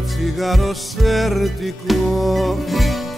τσιγάρο σερτικό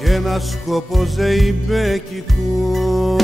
και ένα σκόπο ζεϊμπέκικο.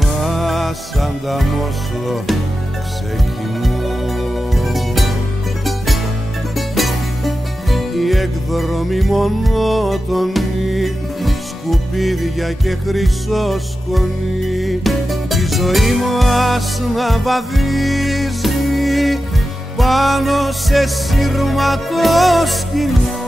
Μα σαν τα μόσο ξεκινώ. Η εκδρομή μονότονη σκουπίδια και χρυσό σκονή τη ζωή μας να βαδίζει πάνω σε σύρματο σκηνό.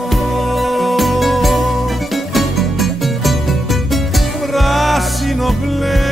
Πράσινο μπλε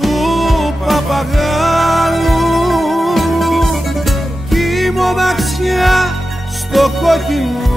του παπαγάλου κι η μοναξιά στο κόκκινο.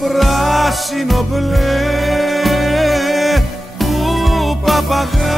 Πράσινο μπλε του παπαγάλου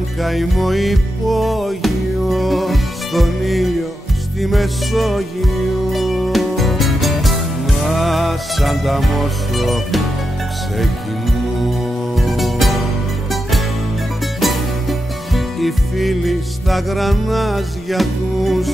έναν καημό υπόγειο στον ήλιο στη Μεσόγειο. Μα σαν τα μόσο ξεκινώ. Οι φίλοι στα γρανάζια τους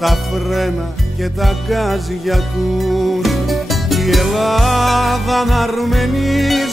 τα φρένα και τα γκάζια τους. Η Ελλάδα να αρμενίζει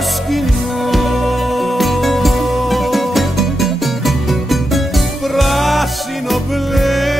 κόσκινο πράσινο μπλε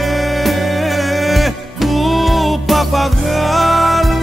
του παπαγάλου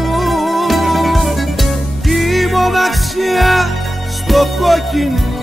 κι η μοναξιά στο κόκκινο.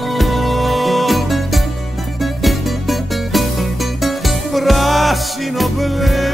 Πράσινο μπλε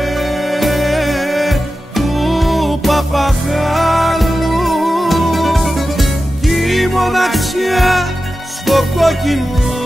μοναξιά στο κόκκινο